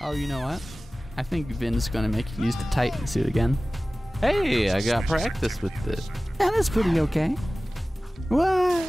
Oh, you know what? I think Vin's gonna make you use the Titan suit again. Hey, I got practice with this. That is pretty okay. What?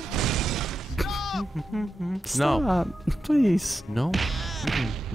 Stop, please. No.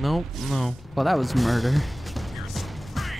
No, no. Well, that was murder.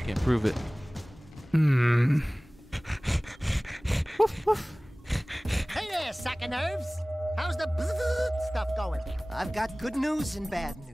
Can't prove it. Hmm. Hey there, sack of nerves. How's the stuff going? I've got good news and bad news.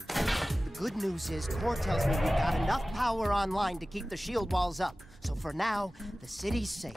The good news is Kor tells me we've got enough power online to keep the shield walls up. So for now, the city's safe.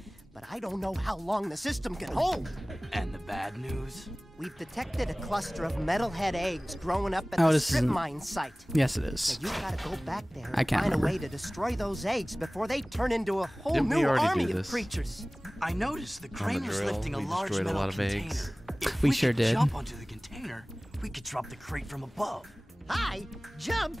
But I don't know how long the system can hold. And the bad news? We've detected a cluster of metalhead eggs growing up at Oh, the strip isn't- mine site. Yes, it is. Now you've gotta go back there and I can't find remember. a way to destroy those eggs before they turn into a whole Didn't new army of creatures. I noticed the crane was lifting a we large destroyed a metal lot of container. eggs. If We we, sure could did. jump onto the container, we could drop the crate from above. Hi, jump,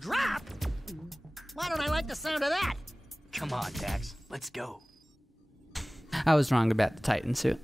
drop. Why don't I like the sound of that? Come on, Dax, let's go. I was wrong about the Titan suit.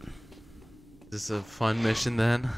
Is this a fun mission then?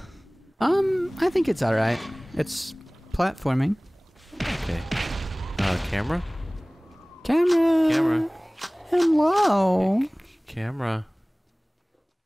Um, I think it's alright. It's platforming. Okay. Uh, camera? Camera. Camera. Hello. Camera.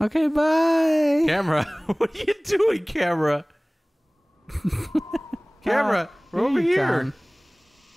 Okay, bye. Camera. what are you doing, camera? camera. We're over here.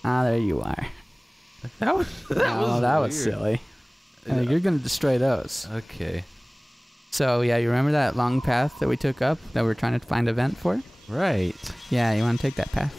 Ah, there you are. That was that oh, was that was silly. Uh, you're gonna destroy those. Okay. So yeah, you remember that long path that we took up that we're trying to find a vent for? Right. Yeah, you want to take that path.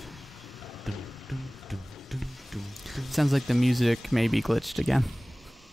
Sounds like the music may be glitched again.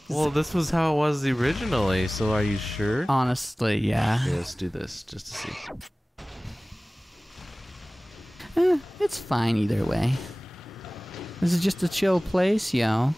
Well, this was how it was originally, so are you sure? Honestly, yeah. Okay, let's do this just to see. Eh, it's fine either way. This is just a chill place, yo.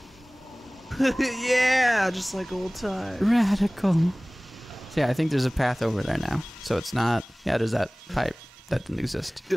yeah, just like old times. Radical. So yeah, I think there's a path over there now. So it's not. Yeah, there's that pipe that didn't exist.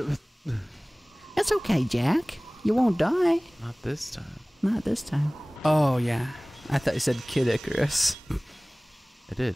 It's okay, Jak. You won't die. Not this time. Not this time. Oh yeah. I thought you said Kid Icarus. I did.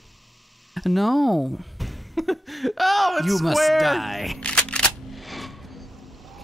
No. Oh, it's you must die.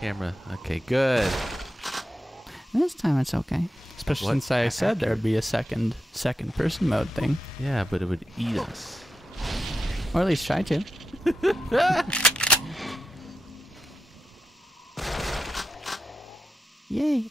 Camera. Okay, good. This time it's okay. Especially What? since I said there'd be a second second person mode thing. Yeah, but it would eat us. Or at least try to. Yay.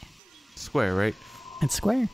Square, right? It's square.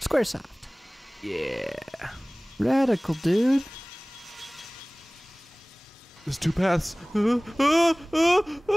Squaresoft. Yeah. Radical, dude. There's two paths.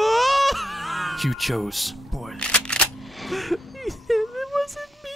You chose boy. it wasn't me.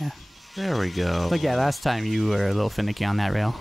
Yeah. There we go. But yeah, last time you were a little finicky on that rail.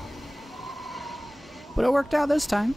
But it worked out this time.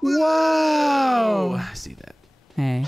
Whoa! Oh, I see that. Hey.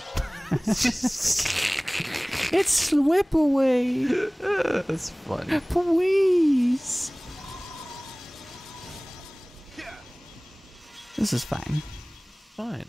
it's slip away. That's funny. Please. This is fine. Fine.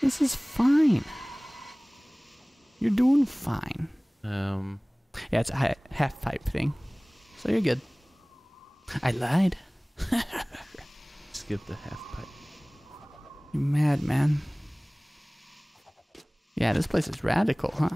This is fine. You're doing fine. Um, Yeah, it's a half pipe thing. So you're good. I lied. skip the half pipe. You mad, man. Yeah, this place is radical, huh?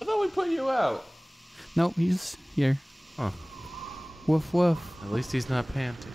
I thought we put you out. Nope, he's here. Huh. Woof woof. At least he's not panting.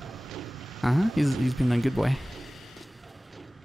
Uh huh. He's he's been a good boy.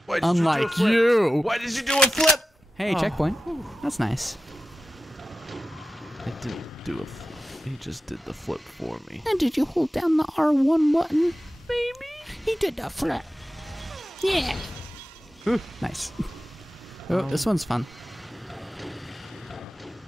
Why Unlike you. Why did you do a flip? Hey, Oh. checkpoint. That's nice. I didn't do a flip. He just did the flip for me. And did you hold down the R1 button? Maybe. He did the flip. Yeah. nice. Oh, this one's fun.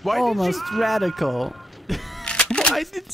Why Almost radical. Why did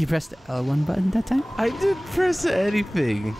you? Pressed the L1 button that time? I didn't press anything.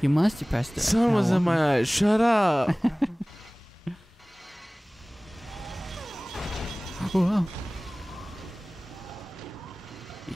You must have pressed the Sun was in my eyes. Shut up. Whoa.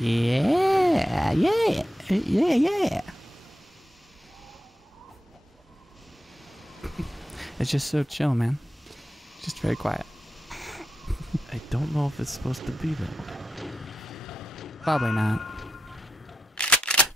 Yeah, yeah, yeah, yeah. it's just so chill, man. Just very quiet. I don't know if it's supposed to be that way. Probably not.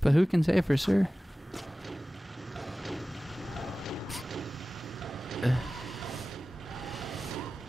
But who can say for sure?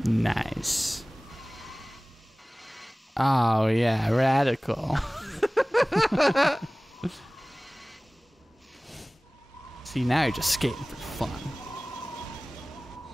nice. Oh, yeah, radical. See, now you're just skating for fun.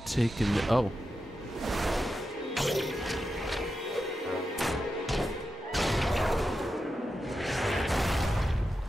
Taking the... Oh.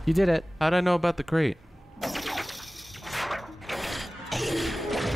You did it. How'd I know about the crate?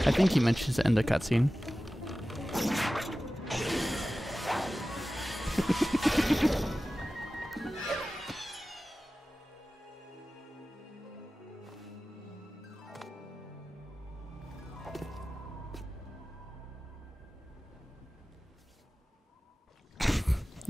I think he mentions it in the cutscene.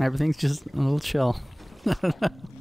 Everything's just a little chill.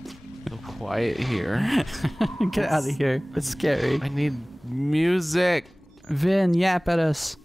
Quiet here. Get out of here. It's scary. I need music. Vin, yap at us.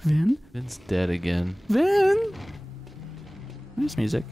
Vin? Vin's dead again. Vin? There's music.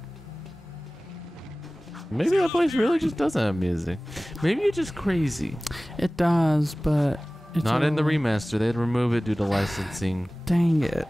Maybe that place really just doesn't have music. Maybe you're just crazy. It does, but it's Not in the remaster. They'd remove it due to licensing. Dang it.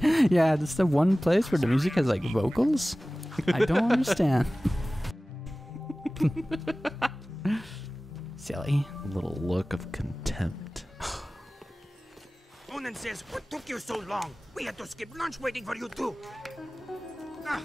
yeah, that's the one place where the music has like vocals. I don't understand. Silly. A little look of contempt. Onin says, what took you so long? We had to skip lunch waiting for you too. Ah,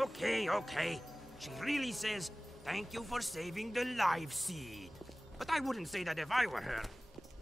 okay, okay. She really says, thank you for saving the live seed. But I wouldn't say that if I were her.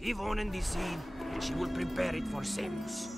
Give Onin the seed, and she will prepare it for Samos.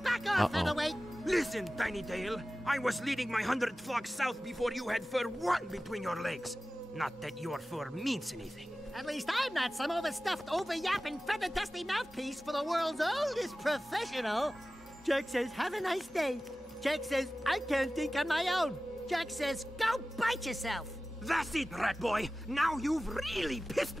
Back off, Uh-oh. featherweight! Listen, Tiny Tail. I was leading my hundred flock south before you had fur one between your legs. Not that your fur means anything. At least I'm not some overstuffed, over-yapping, feather-dusty mouthpiece for the world's oldest professional. Jak says, have a nice day. Jak says, I can't think on my own. Jak says, go bite yourself. That's it, rat boy. Now you've really pissed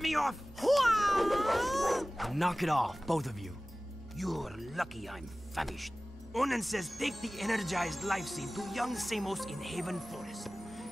me off. Knock it off, both of you. You're lucky I'm famished. Onin says take the energized life seed to young Samos in Haven Forest.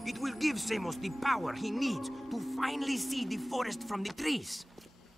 It will give Samos the power he needs to finally see the forest from the trees.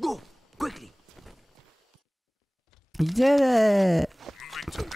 Go, quickly. You did it.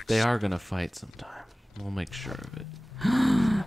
They are gonna fight sometime. We'll make sure of it.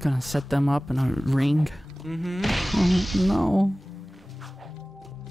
Gonna set them up in a ring. Mm-hmm. Oh, no.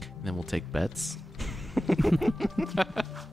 And then we'll take bets.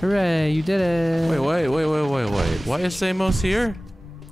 Hooray, you did it. Wait, wait, wait, wait, wait, wait. Why is Samos here?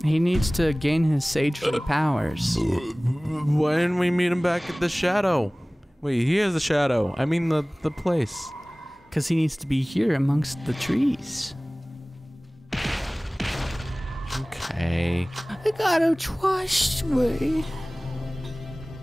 He needs to gain his sagely powers. Why didn't we meet him back at the shadow? Wait, he has the shadow. I mean the the place. Because he needs to be here amongst the trees. Okay. I gotta trust me.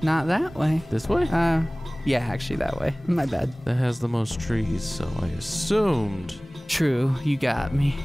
Not that way. This way? Uh, yeah, actually that way. My bad. That has the most trees, so I assumed. True, you got me.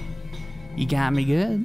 You got me good.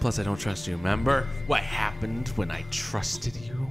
Plus, I don't trust you. Remember what happened when I trusted you?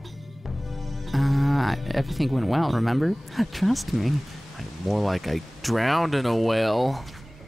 Uh, everything went well, remember? Trust me. I'm more like I drowned in a whale.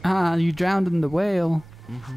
Ah, you drowned in the whale.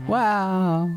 Wow.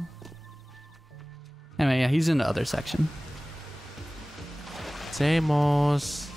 Anyway, yeah, he's in the other section. Samos.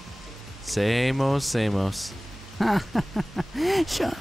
Samos, Samos. Shut up.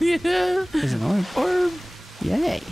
yeah. There's an orb. Or Yay.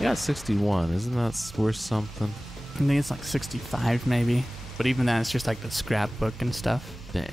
Got 61. Isn't that worth something? I think it's like 65 maybe. But even then, it's just like the scrapbook and stuff. Dang.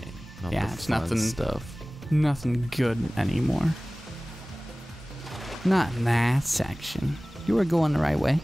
Yeah, it's nothing- stuff. Nothing good anymore. Not in that section. You were going the right way.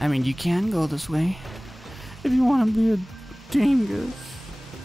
I mean, you can go this way. If you want to be a dingus.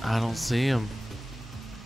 I don't see him.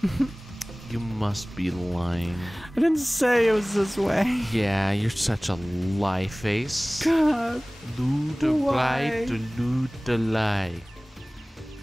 you must be lying. I didn't say it was this way. Yeah, you're such a lie face. God. Do the Why? right to do the lie.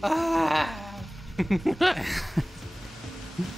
Ah.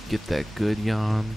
Get that good yawn.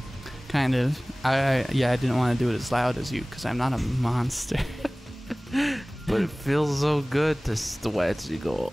Kind of. I, I yeah, I didn't want to do it as loud as you because I'm not a monster. But it feels so good to sweat. You go,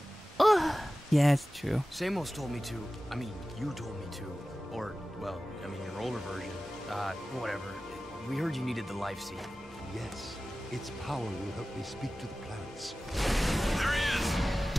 yeah, it's true. Samos told me to. I mean, you told me to. Or, well, I mean, your older version. Uh, whatever. We heard you needed the life seed. Yes, its power will help me speak to the plants. There he is!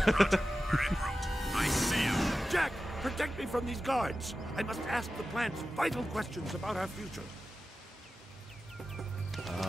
We're en route. I see him. Jak, protect me from these guards. I must ask the plants vital questions about our future.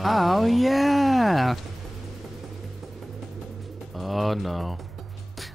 oh yeah. Oh no.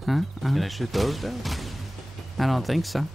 Huh? Uh, Can I shoot those down? I don't think so.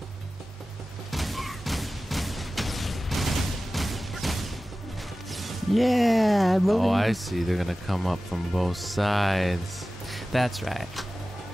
Yeah, Oh. I see. They're gonna come up from both sides. That's right.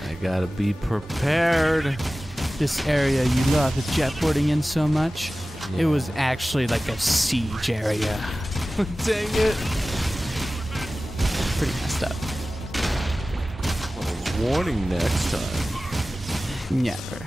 I gotta be prepared. This area you love is jetboarding in so much. It was actually like a siege area. Dang it! Warning next time. Never.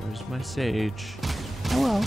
Where's my sage? Oh well.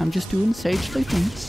I'm just doing sagely things.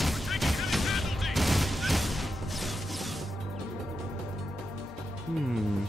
Hmm.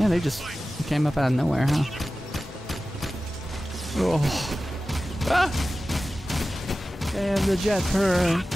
Yeah, they just came up out of nowhere, huh? Oh. Ah! And the jet per.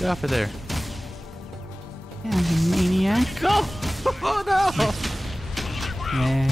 Get off of there. Yeah, you maniac. Oh, oh no! Man.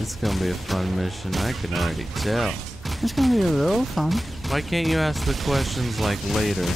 It's gonna be a fun mission. I can already tell. it's gonna be a little fun Why can't you ask the questions like later?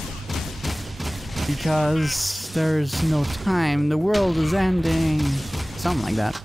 because there's no time. The world is ending. Something like that.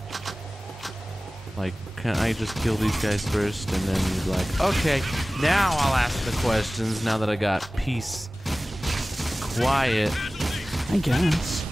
Like, can I just kill these guys first and then you're like, okay, now I'll ask the questions now that I got peace, quiet. I guess.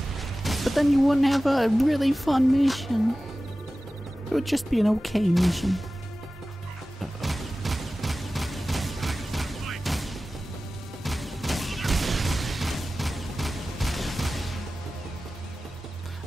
But then you wouldn't have a really fun mission. It would just be an okay mission.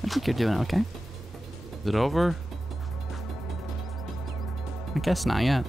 I think you're doing okay. Is it over? I guess not yet.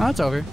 Oh, it's over.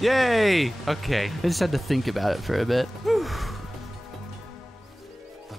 Yay! Okay. I just had to think about it for a bit. The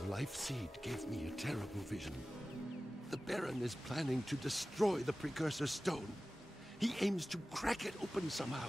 life seed gave me a terrible vision. The Baron is planning to destroy the precursor stone. He aims to crack it open somehow.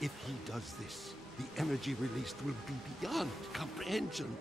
If he does this, the energy released will be beyond comprehension.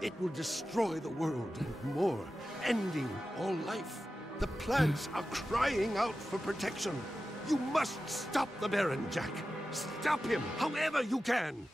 It will destroy the world and more, ending all life. The plants are crying out for protection. You must stop the Baron, Jak. Stop him, however you can.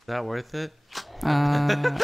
Is that worth it? Uh,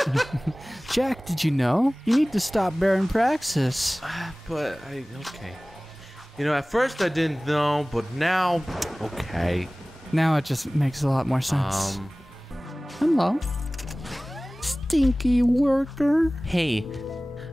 Jak, did you know? You need to stop Baron Praxis. But I okay. You know, at first I didn't know, but now, okay. Now it just makes a lot more sense. Um, Hello. Stinky worker. hey,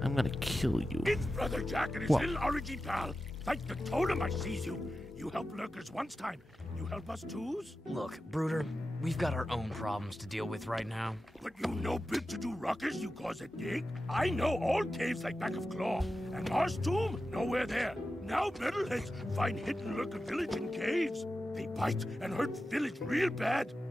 I'm gonna kill you. It's Brother Jak and his What? little orangey pal. Thank the totem I sees you. You help lurkers once time. You help us twos? Look, Brutter, we've got our own problems to deal with right now. But you no big to do ruckus you cause it dig? I know all caves like back of claw. And Mars Tomb, nowhere there. Now metalheads find hidden lurker village in caves. They bite and hurt village real bad.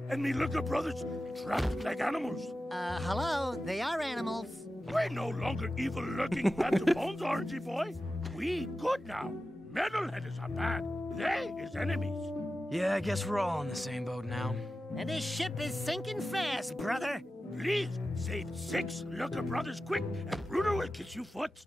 And me lurker brothers trapped like animals. Uh, hello, they are animals. We're no longer evil lurking bad to bones, orangey boy. We good now. Metalheaders are bad. They is enemies. Yeah, I guess we're all on the same boat now. And this ship is sinking fast, brother. Please save six lurker brothers quick, and Bruno will kiss you foot.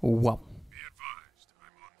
Well, I'm on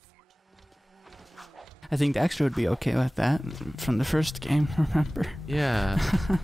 foot. I think Daxter would be okay with that from the first game, remember? Yeah.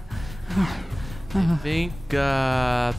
I think uh,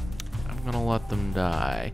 I'm gonna let them die.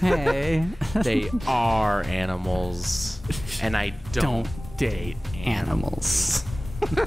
Hey, They are animals, and I don't, don't date animals.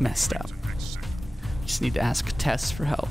Messed up. Just need to ask Tess for help.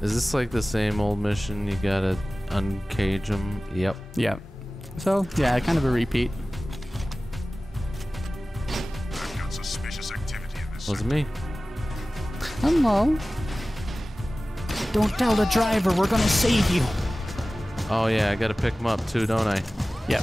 Is this like the same old mission? You gotta uncage them. Yep. Yep. So, yeah, kind of a repeat. I've got suspicious activity in this. Wasn't me. Hello. Don't tell the driver. We're gonna save you. Oh yeah, I gotta pick them up too, don't I? Yep.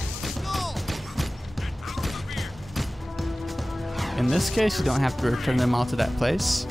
In this case, you don't have to return them all to that place.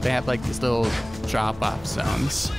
They have like these little drop-off zones,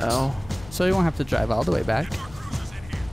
Oh. so you won't have to drive all the way back.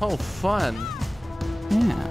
Oh, fun. Yeah.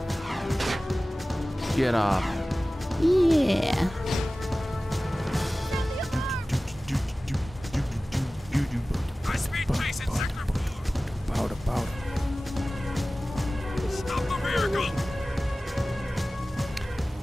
Get off. Yeah.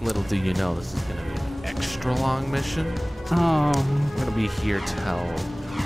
Little do you know, this is gonna be an extra long mission. Oh, I'm gonna be here till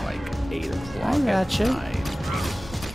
like eight o'clock. I at gotcha. night.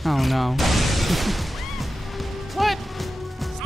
oh no. what?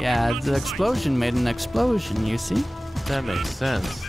Yeah, the explosion made an explosion. You see? That makes sense.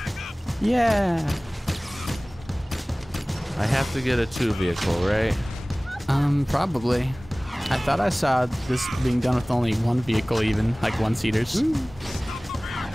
Yeah. I have to get a two vehicle, right? Um, probably. I thought I saw this being done with only one vehicle, even like one seaters.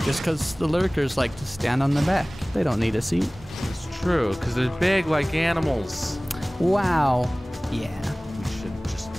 Just because the lurkers like to stand on the back. They don't need a seat. It's true, because they're big like animals. Wow. Yeah. We should just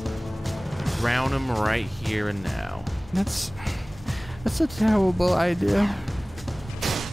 drown them right here and now. That's that's a terrible idea.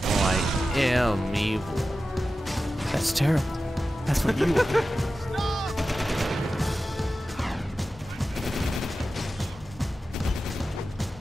Well, I am evil. That's terrible. That's what you are.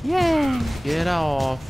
Yay! Get off.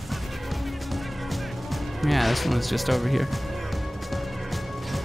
Yeah, this one's just over here.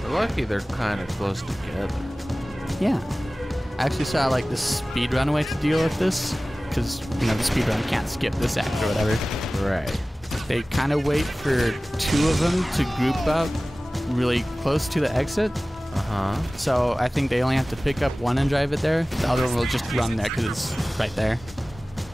We're lucky they're kind of close together. Yeah. I actually saw like the speed runaway to deal with this, because you know the speed run can't skip this act or whatever. Right. They kind of wait for two of them to group up really close to the exit. Uh huh. So I think they only have to pick up one and drive it there. The other one will just run there because it's right there,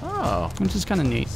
Oh, which is kind of neat.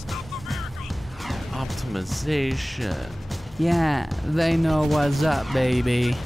optimization. Yeah, they know what's up, baby.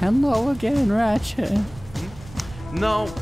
Hello again, Ratchet. No,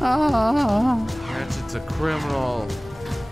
Ah, Ratchet's a criminal.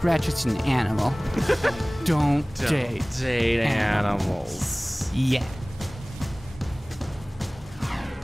Ratchet's an animal. Don't Don't date. date animals. animals. Yeah.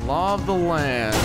Law of the land.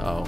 Oh.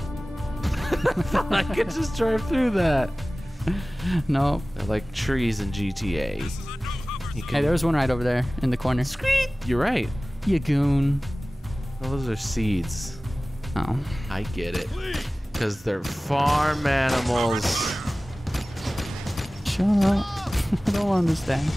I could just drive through that. No. They're like trees in GTA. Hey, there was one right over there in the corner. Screen! You're right. You goon. Those are seeds. Oh. I get it. Because they're farm animals. Shut up. I don't understand.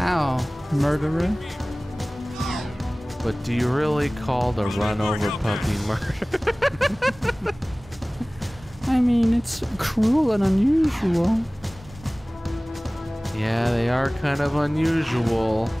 Ow. Murderer. But do you really call the run over puppy murder? I mean, it's cruel and unusual. yeah, they are kind of unusual.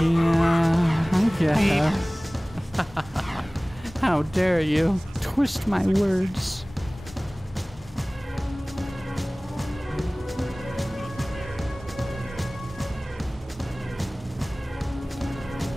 Yeah, I guess. How dare you twist my words?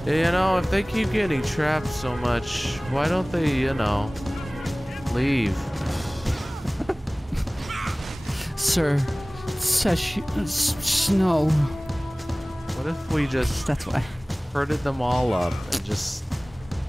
You know, if they keep getting trapped so much, why don't they, you know, leave? Sir, sash- s- snow. What if we just That's why. herded them all up and just,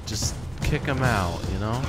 just kick them out, you know?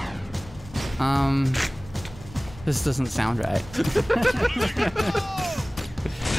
Um, this doesn't sound right.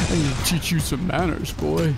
I need to teach you some manners, boy.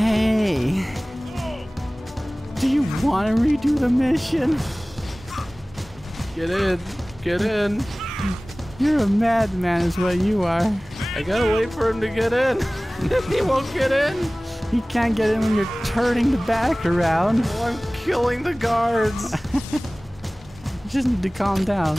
Hey, do you want to redo the mission? Get in, get in. You're a madman, is what you are. I gotta wait for him to get in. he won't get in. He can't get in when you're turning the back around. Well, I'm killing the guards. You just need to calm down.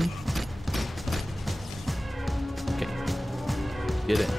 okay. Get in.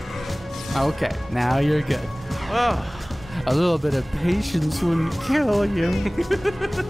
Okay, now you're good. Oh, A little bit of patience wouldn't kill you.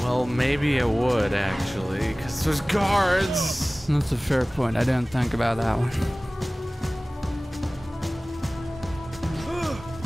well, maybe it would actually, because there's guards. That's a fair point. I didn't think about that one.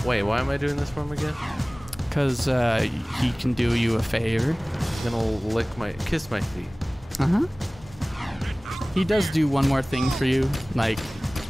Wait, why am I doing this for him again? Because uh, he can do you a favor. He's gonna lick my, kiss my feet. Uh huh. He does do one more thing for you, like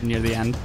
near the end.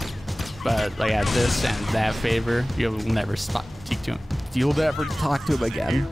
But like at this and that favor, you'll never stop speak to him. You'll never talk to him again.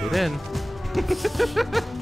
Get in.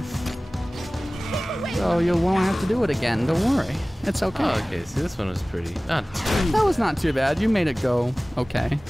So you won't have to do it again. Don't worry. It's okay. Oh, okay. See, this one was pretty. Not too. That was not too bad. You made it go okay.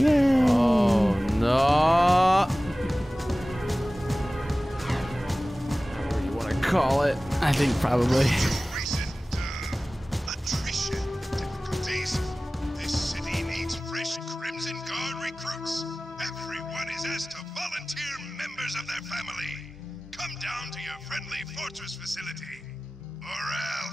Yay! Oh no! Whatever you want to call it. I think probably.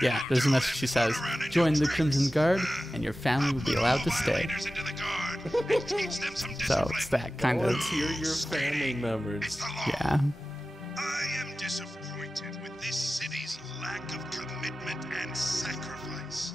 Yeah, there's a message she says. fool around in Join the. Crimson Guard, and your family will be allowed to stay. Violators into the guard and teach them some So it's that kind of. Volunteer your family members. Yeah. I am disappointed with this city's lack of commitment and sacrifice.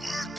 Work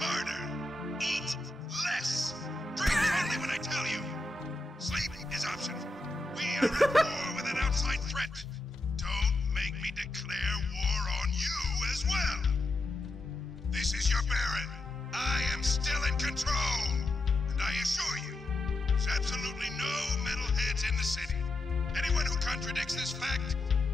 harder. Eat less. Drink only when I tell you. Sleep is optional. We are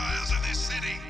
hundred of this city.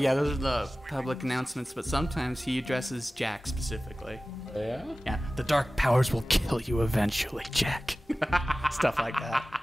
Yeah, those are the public announcements, but sometimes he addresses Jak specifically. Yeah. Yeah, the dark powers will kill you eventually, Jak. Stuff like that.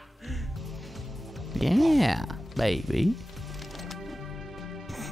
Yeah, baby.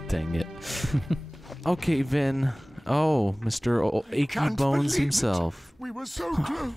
Dang it. okay, Vin. Oh, Mr. O- Achy Bones believe it. himself. We were so close.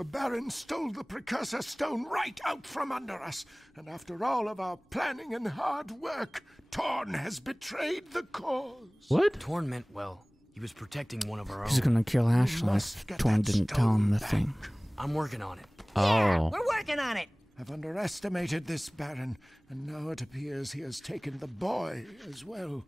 The Baron stole the precursor stone right out from under us. And after all of our planning and hard work, Torn has betrayed the cause. What? Torn meant well. He was protecting one of our own. He's own. gonna kill Ashley if Torn didn't tell him the stone thing. I'm working on it. Oh. We're working on it. I've underestimated this Baron, and now it appears he has taken the boy as well.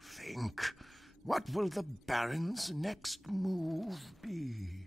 Think. What will the Baron's next move be?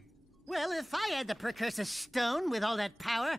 Well, if I had the precursor stone with all that power,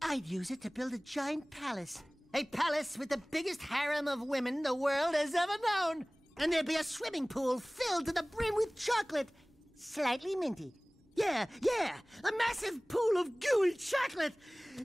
I'd use it to build a giant palace. A palace with the biggest harem of women the world has ever known. And there'd be a swimming pool filled to the brim with chocolate. Slightly minty. Yeah, yeah, a massive pool of gooey chocolate.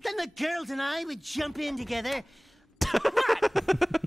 Then the girls and I would jump in together.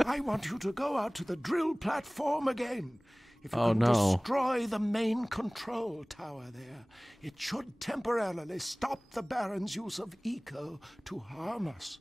I want you to go out to the drill platform again. If you Oh, can no. destroy the main control tower there, it should temporarily stop the Baron's use of eco to harm us.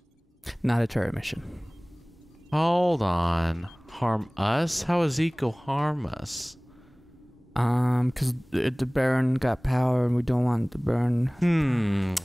Not a turret mission. Hold on. Harm us? How does Eco harm us? Um, cause the, the Baron got power, and we don't want the Baron. Hmm.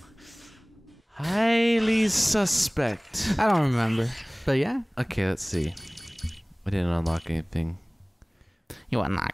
Highly suspect. I don't remember, but yeah, Okay, let's see. I didn't unlock anything. You are not.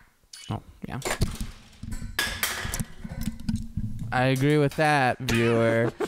Oh, yeah. I agree with that, viewer.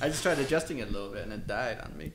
I just tried adjusting it a little bit and it died on me.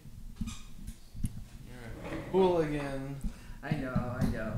You're a again. I know, I know.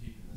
Keeping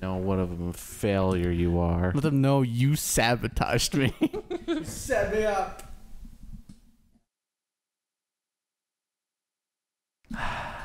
know what of a failure you are. Let them know you sabotaged me. you set me up.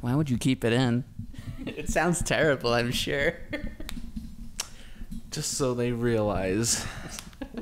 Why would you keep it in? it sounds terrible, I'm sure. Just so they realize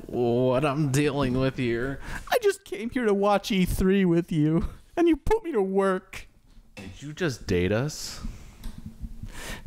what I'm dealing with here. I just came here to watch E3 with you, and you put me to work. Did you just date us?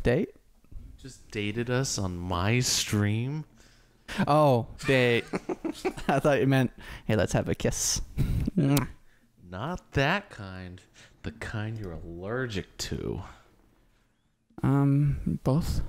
Date? Just dated us on my stream? Oh, date. I thought you meant, hey, let's have a kiss. Not that kind. The kind you're allergic to. um, both.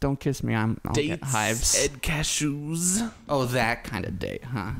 Don't kiss me. I'm. I'll get hives. Ed cashews. oh, that kind of date, huh?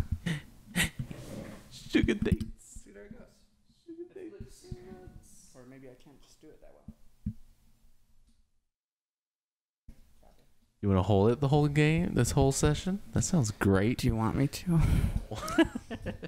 Sugar date. See, there it goes. Sugar dates. Or maybe I can't just do it that well. You want to hold it the whole game, this whole session? That sounds great. Do you want me to?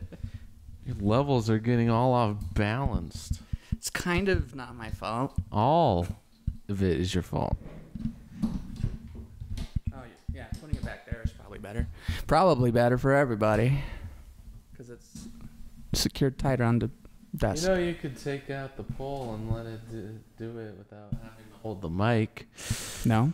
Your levels are getting all off balanced. It's kind of not my fault. All of it is your fault. Oh yeah, putting it back there is probably better. Probably better for everybody, because it's secured tight around the desk. You know, you could take out the pole and let it do, do it without having to hold the mic. no.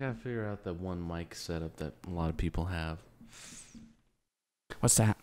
Gotta figure out that one mic setup that a lot of people have. What's that?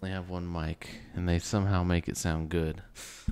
They only have one mic, and they somehow make it sound good.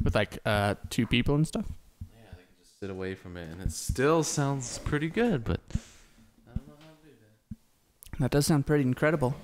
With like uh two people and stuff. Yeah, they can just sit away from it, and it still sounds pretty good. But I don't know how to do that. That does sound pretty incredible.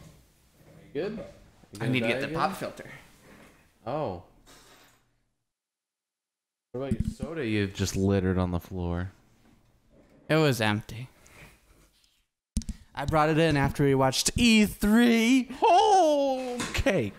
You good? You I need to get the again? pop filter. Oh. What about your soda you've just littered on the floor? It was empty. I brought it in after we watched E3. Oh, Okay.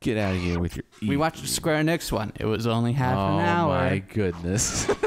Get out of here with your. We watched the Square Enix one. It was only half oh an hour. Oh my goodness.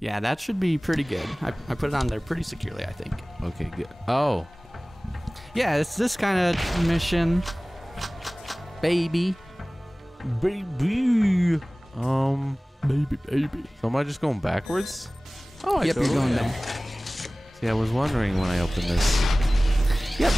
Yeah, that should be pretty good. I, I put it on there pretty securely, I think. okay, good. Oh, Yeah, it's this kind of mission. Baby. baby. Um, Baby, baby. so am I just going backwards? Oh, I Yep, you're going am. there. See, I was wondering when I opened this. Yep.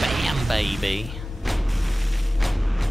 Bam, baby.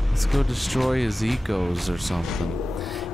Let's go destroy his ecos or something.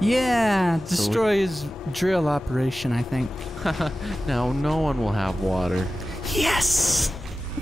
Yeah, destroy his drill operation, I think. Now, no one will have water. Yes!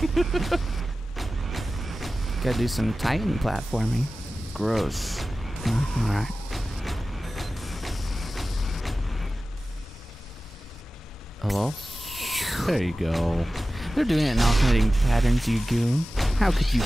Gotta do some Titan platforming. Gross. Uh, Alright. Hello? There you go. They're doing it in alternating patterns, you goo. How could you?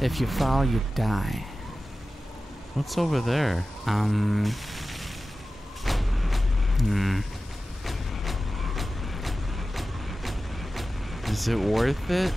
If you fall, you die. What's over there? Um. Hmm. Is it worth it?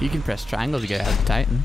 You can press triangle to get out of Titan.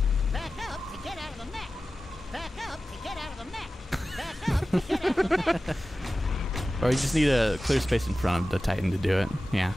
Or you just need a clear space in front of the Titan to do it. Yeah.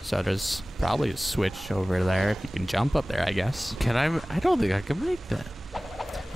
So there's probably a switch over there if you can jump up there, I guess. Can I? I don't think I can make that.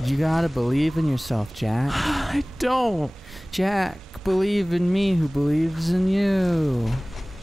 You gotta believe in yourself, Jak. I don't. Jak, believe in me who believes in you.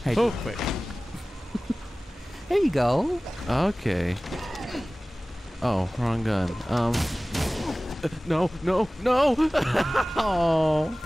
Hey, Oh. quick. there you go. Okay. Oh, wrong gun. Um. No, no, no! oh.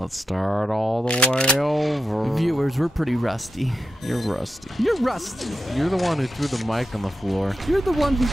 Let's start all the way over. Viewers, we're pretty rusty. You're rusty. You're rusty. You're the one who threw the mic on the floor. You're the one who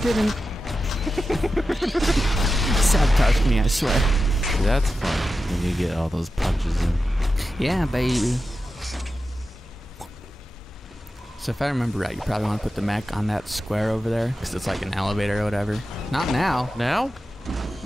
didn't sabotage me, I swear. That's fun when you get all those punches in. Yeah, baby. So if I remember right, you probably want to put the mech on that square over there, because it's like an elevator or whatever. Not now. Now?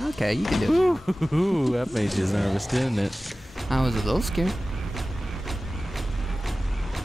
Okay, you can do it. Ooh, that made you nervous, didn't it? I was a little scared.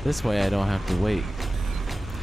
This way I don't have to wait.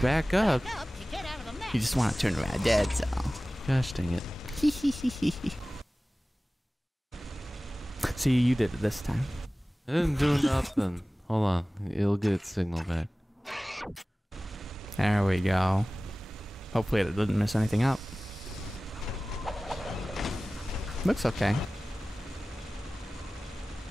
Back up. Back up to get out of the mech. You just want to turn around, that's all. Gosh dang it. See, you did it this time. I didn't do nothing. Hold on. It'll get its signal back. There we go. Hopefully it didn't mess anything up. Looks okay.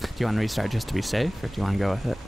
Do you want to restart just to be safe, or do you want to go with it?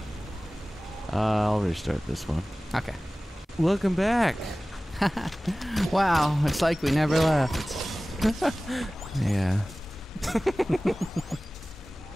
Uh, I'll restart this one. Okay. Welcome back. Wow, it's like we never left. Yeah.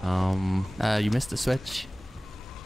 um, Uh, you missed the switch.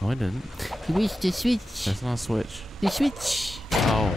no, I didn't. You missed the switch. That's not a switch. The switch. Oh.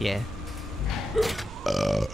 Yeah.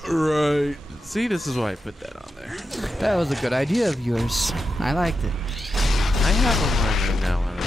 Right. See, this is why I put that on there. That was a good idea of yours. I liked it. I have them running now and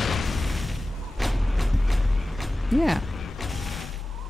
then. Yeah.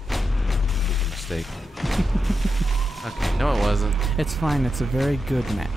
Big mistake. okay, no, it wasn't. It's fine. It's a very good Mac.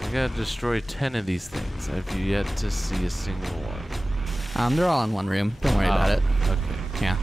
I gotta destroy 10 of these things. I've yet to see a single one. Um, they're all in one room. Don't worry about Oh, it. Okay. Yeah.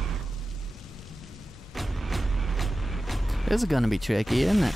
This is gonna be tricky, isn't it?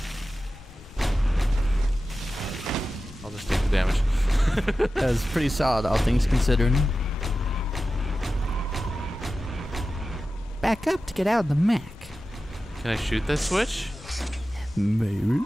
I'll just take the damage. That was pretty solid, all things considered. Back up to get out of the Mac. Can I shoot this switch? Maybe.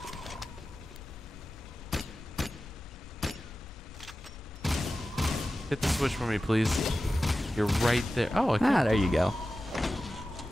Hit the switch for me, please. You're right there. Oh, Ah, there you go.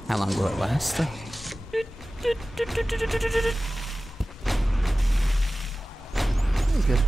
How long will it last? That was good.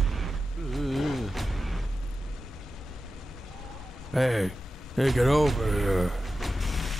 Hey, hey, get over here.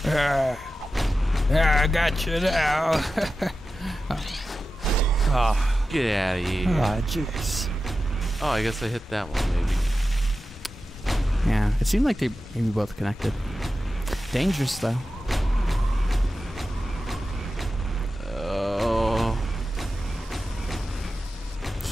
Ah, ah, I got you now. Ah, Get out of here. Ah, jeez. Oh, I guess I hit that one, maybe. Yeah, it seemed like they maybe both connected. Dangerous though.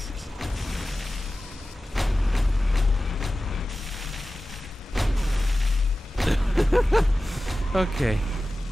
Okay.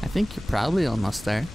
I think you're probably almost there.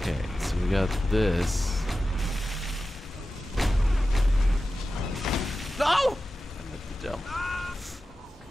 Okay, so we got this. No! I meant to jump.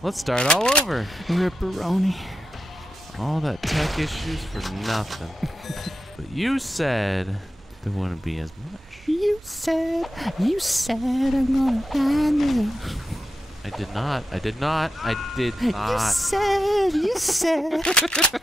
Let's start all over. Ripperoni. All that tech issues for nothing. but you said there wouldn't be as much. You said, you said I'm gonna find you. I did not. I did not. I did not. You said, you said.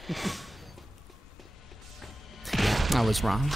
I was wrong.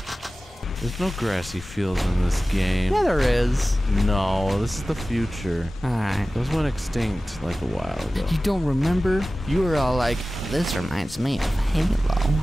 There's no grassy fields in this game. Yeah, there is. No, this is the future. Alright. Those went extinct like a while ago. You don't remember? You were all like, this reminds me of Halo.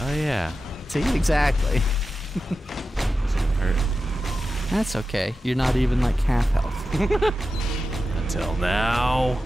Oh yeah. See, exactly. Hurt. That's okay. You're not even like half health. Until now.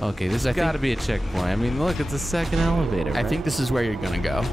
Okay, this I has got to be a checkpoint. I mean, look, it's a second elevator. I right? think this is where you're gonna go.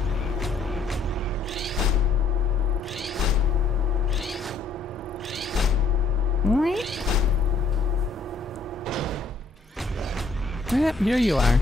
Yep, here you are.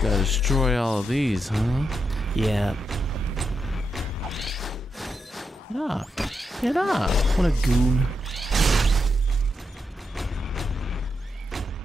Gotta destroy all of these, huh? Yep. Get off. Get off. What a goon.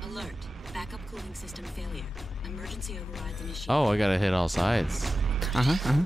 Alert. Backup cooling system failure. Emergency overrides initiated. Oh, I gotta hit all sides. Uh huh. Uh huh.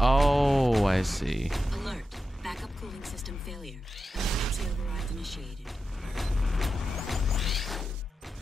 Oh, I see. Alert. Backup cooling system failure. Emergency overrides initiated.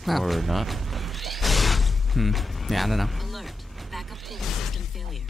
Oh. Or not. Hmm. Yeah, I don't know. Alert. Backup cooling system failure.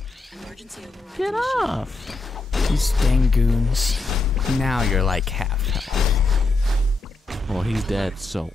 Emergency overrides Get initiated. off. These dang goons. Now you're like half health. Well, he's dead, so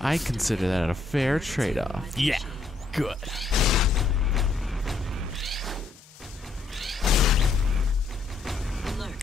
I consider that a fair trade-off. Yeah. Good.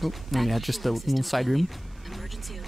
Oh, and yeah, just the little side room. failure. Emergency.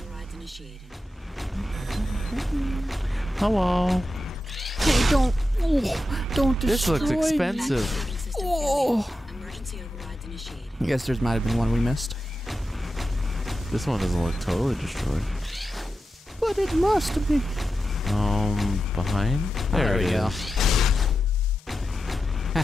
Hello. Hey, don't. Oh, don't This destroy looks me. expensive. Backup cooling Oh. failure. Emergency overrides initiated. I guess there's might have been one we missed. This one doesn't look totally destroyed. But it must have been. Um, behind? There we it go.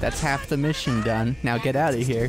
That's half the mission done. Now get out of here.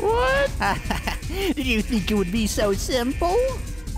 What? Did you think it would be so simple?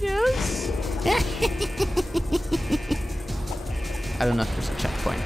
Yes. I don't know if there's a checkpoint.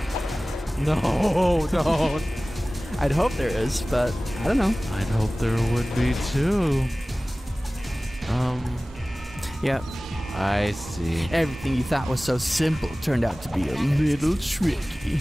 No, don't. I'd hope there is, but I don't know. I'd hope there would be too. Um, Yep. I see. Everything you thought was so simple turned out to be a little tricky.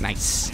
Nice.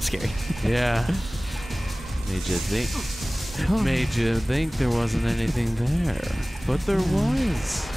Scary. Yeah. Made you think. Made you think there wasn't anything there, but there was.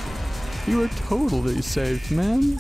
You were totally safe, man.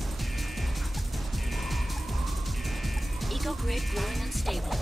Eco grid growing unstable.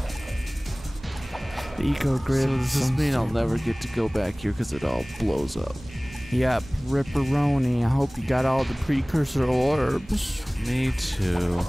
The eco grid. So does this mean I'll never get to go back here because it all blows up? Yep, Ripperoni. I hope you got all the precursor orbs. Me too.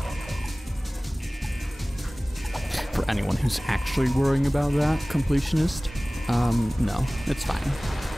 For anyone who's actually worrying about that, completionist, um, no, it's fine.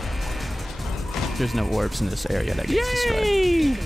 There's no orbs in this area that gets destroyed.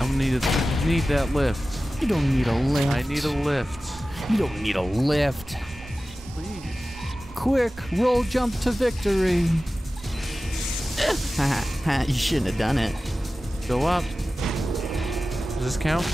I'm need a, need that lift. You don't need a lift. I need a lift. You don't need a lift. Quick, roll jump to victory. You shouldn't have done it. Go up. Does this count?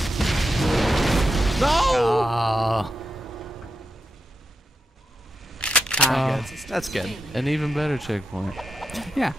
No! Oh. Ah, Oh. That's good. An even better checkpoint. Yeah.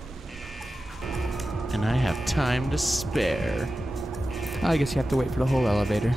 And I have time to spare. I guess you have to wait for the whole elevator.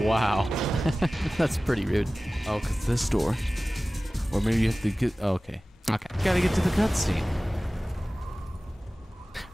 Wow. That's pretty rude. Oh, cause this door. Or maybe you have to get. Oh, okay. Okay. Gotta get to the cutscene.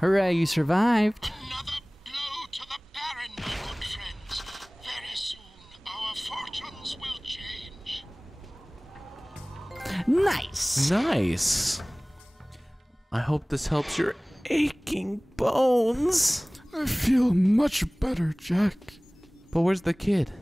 Hooray, you survived. Another blow to the Baron, my good friends. Very soon, our fortunes will change. Nice. Nice. I hope this helps your aching bones. I feel much better, Jak. But where's the kid?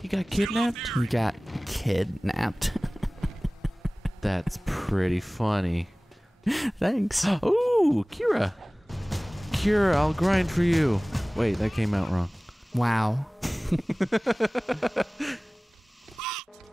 He got kidnapped? You got kidnapped. That's pretty funny. Thanks. Ooh, Keira. Keira, I'll grind for you. Wait, that came out wrong. Wow.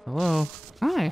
Hello. Hi.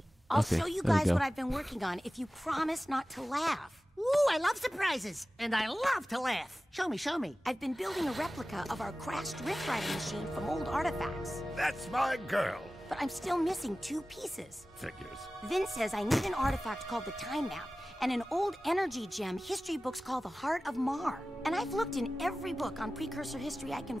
I'll Okay, show you guys go. what I've been working on if you promise not to laugh. Ooh, I love surprises, and I love to laugh. Show me, show me. I've been building a replica of our crashed Rift Rider machine from old artifacts. That's my girl. But I'm still missing two pieces. Figures. Vin says I need an artifact called the Time Map and an old energy gem history books call the Heart of Mar. And I've looked in every book on precursor history I can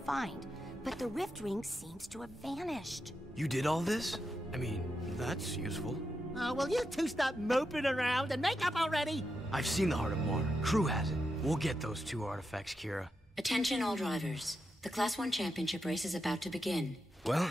find, but the Rift Ring seems to have vanished. You did all this? I mean, that's useful. Oh, will you two stop moping around and make up already? I've seen the Heart of Mar. Krew has it. We'll get those two artifacts, Keira. Attention all drivers. The Class 1 championship race is about to begin. Well,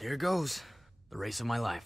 here goes. The race of my life.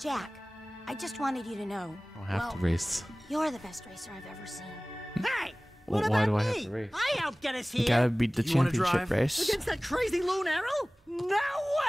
Jak, I just wanted you to know. I'll have well, to race. You're the best racer I've ever seen. Hey, Well, what why about do I me? have to race? I helped get us You here. gotta beat the You championship drive? race. Against that crazy loon Errol? No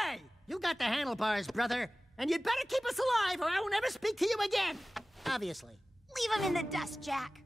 way! You got the handlebars, brother. And you'd better keep us alive or I will never speak to you again. Obviously. Leave him in the dust, Jak.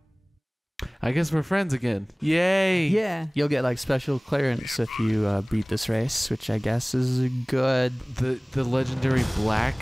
I guess we're friends again. Yay! Yeah, you'll get like special clearance if you uh, beat this race, which I guess is good. The the legendary black.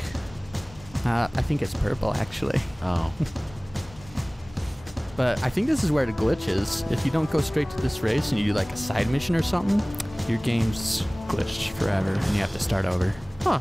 Uh, I think it's purple actually, Oh. but I think this is where the glitch is. If you don't go straight to this race and you do like a side mission or something, your game's glitched forever and you have to start over. Huh.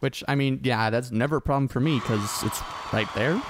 Which I mean, yeah, that's never a problem for me because it's right there.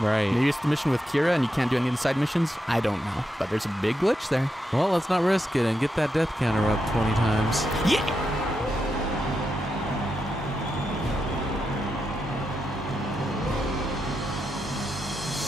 Right. Maybe it's the mission with Keira and you can't do any of the side missions. I don't know, but there's a big glitch there. Well, let's not risk it and get that death counter up 20 times. Yeah.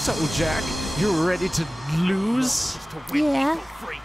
So, Jak, you're ready to lose? Yeah. Freak,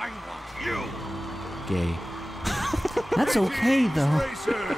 I want you. Gay. That's okay though. Racers.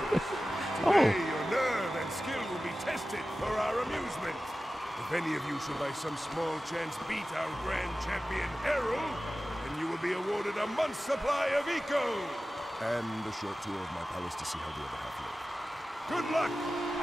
Oh. If any of you should by some small chance beat our grand champion Harold, then you will be awarded a month's supply of eco. And a short tour of my palace to see how the other half live. Good luck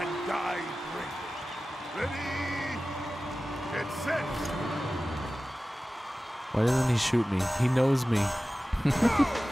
and die bravely. Ready? Get set. Why doesn't he shoot me? He knows me.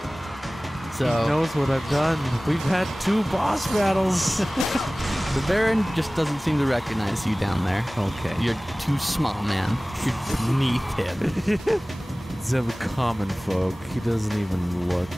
So He knows what I've done. We've had two boss battles. the Baron just doesn't seem to recognize you down there. okay. You're too small, man. You're beneath him. He's a common folk. He doesn't even look.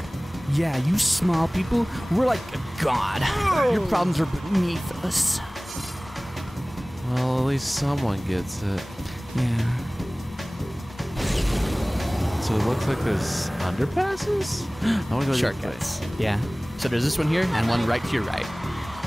Yeah, you small people, we're like a god. Your problems are beneath us. Well, at least someone gets it. Yeah. So it looks like there's underpasses? I want to go the. Shortcuts. Yeah. So there's this one here and one right to your right.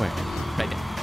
Wait, Right there.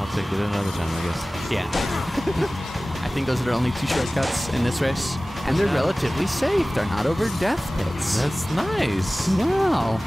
I'll take it another time, I guess. Yeah. I think those are the only two shortcuts in this race. And they're relatively safe. They're not over death pits. That's nice. Wow.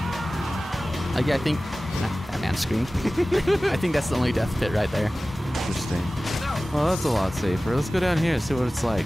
Like, I think. That man screamed. I think that's the only death pit right there. Interesting. Well, that's a lot safer. Let's go down here and see what it's like.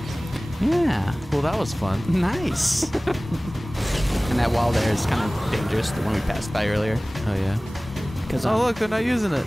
Yeah. Well, that was fun. Nice. and that wall there is kind of dangerous, the one we passed by earlier. Oh, yeah. Because Oh, look, they're not using it.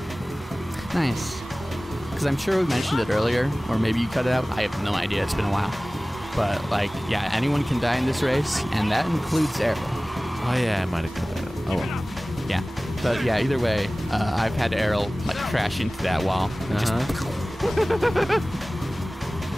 Nice. Because I'm sure we mentioned it earlier, or maybe you cut it out. I have no idea. It's been a while. But, like, yeah, anyone can die in this race, and that includes Errol. Oh, yeah, I might have cut that out. Oh, well. Yeah. But, yeah, either way, uh, I've had Errol, like, crash into that wall. and Uh-huh.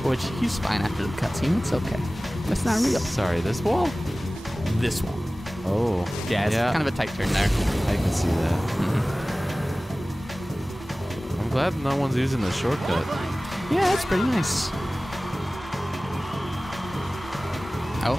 which he's fine after the cutscene. It's okay. That's not real. Sorry, this wall? This one. Oh. Yeah, it's kind of a tight turn there. I can see that. I'm glad no one's using the shortcut. Yeah, that's pretty nice. Oh.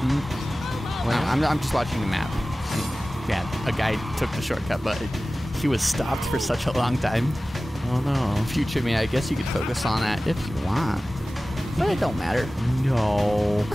Mm. Well, I'm, I'm just watching the map. Yeah, a guy took the shortcut, but he was stopped for such a long time. Oh no. Future me, I guess you could focus on that if you want. But it don't matter. No.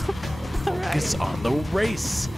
Focus on the race.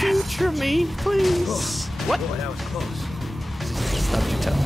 Future me, please. What? Boy, that was close. Stubbed your toe.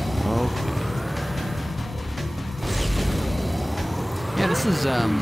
This is um.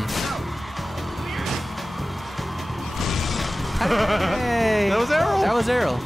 hey, That was Errol. That was Errol.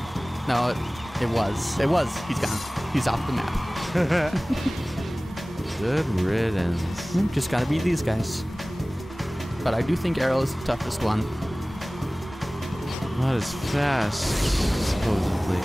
No, it, it was. It was. He's gone. He's off the map. Good riddance. Hmm, Just gotta beat these guys. But I do think Errol is the toughest one. Not as fast, supposedly.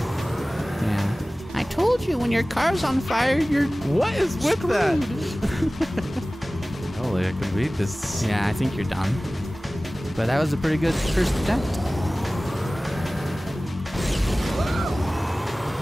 Yeah. I told you when your car's on fire, you're. What is with that? Like I can beat this. Yeah, I think you're done. But that was a pretty good first attempt.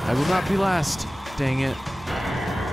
I will not be last. Dang it.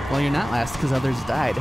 Well, you're not last because others died.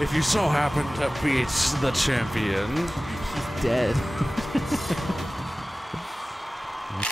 If you so happen to beat the champion. He's dead.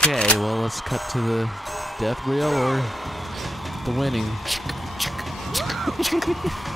Okay, well, let's cut to the death reel or the winning.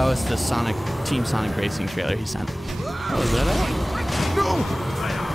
Oh, it's the Sonic Team Sonic Racing trailer he sent. Oh, is that it? No!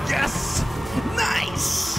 Yes! Nice!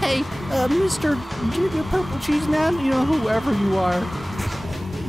Hey, uh, Mr. Junior Purple Cheese Man, you know, whoever you are.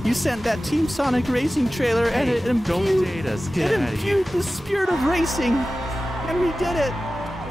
You sent that Team Sonic Racing trailer and it imbued, don't date us. Get it out of here. imbued the spirit of racing. And we did it.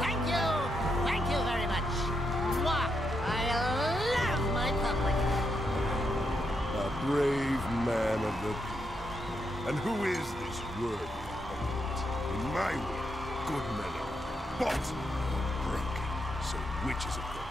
Thank you. Thank you very much. Mwah. I love my public. A brave man of the people. And who is this worthy opponent? In my world, good men are bought or broken. So which is it going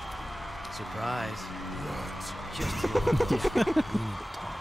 Surprise. What? Just you. we need to talk.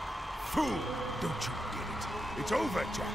Fool! Don't you get it? It's over, Jak.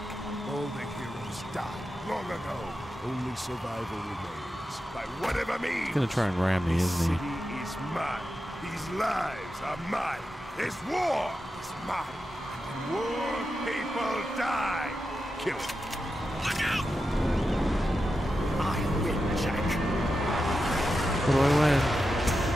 All the heroes died long ago. Only survival remains. By whatever means. He's gonna try and ram me, This isn't he? city is mine. These lives are mine. This war is mine. And in war, people die. Kill him. Look out! I win, Jak. What do I win?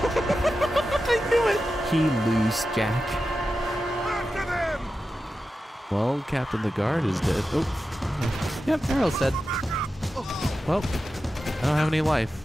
I knew it. He lose, Jak. After them! Well, Captain the Guard is dead. Oh, Yep, Errol said. well, I don't have any life.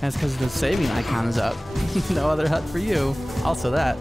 That's because the saving icon is up. no other hut for you. Also that.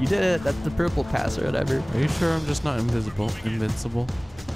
You did it. That's the purple pass or whatever. Are you sure I'm just not invisible? Invincible?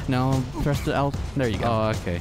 No, press the L. There you go. Oh, okay.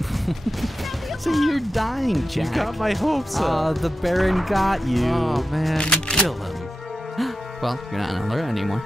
so you're dying, Jak. You got my hopes Aw, up. the Baron got you. Oh man, kill him. Well, you're not an alert anymore.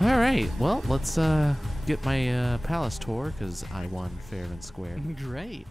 All right, well, let's uh get my uh, palace tour because I won fair and square. Great.